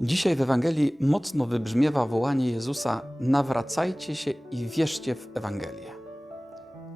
Dzisiaj w Ewangelii mocno wybrzmiewa wołanie Jezusa: nawracajcie się i wierzcie w Ewangelię.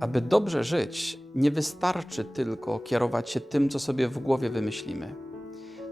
Aby dobrze żyć, nie wystarczy tylko kierować się tym, co sobie w głowie wymyślimy.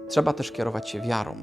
Trzeba też kierować się wiarą.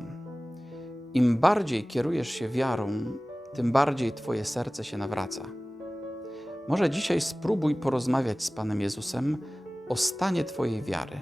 Im bardziej kierujesz się wiarą, tym bardziej Twoje serce się nawraca. Może dzisiaj spróbuj porozmawiać z Panem Jezusem o stanie Twojej wiary.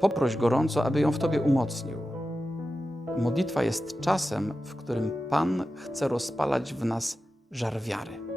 Poproś gorąco, aby ją w Tobie umocnił. Modlitwa jest czasem, w którym Pan chce rozpalać w nas żar wiary.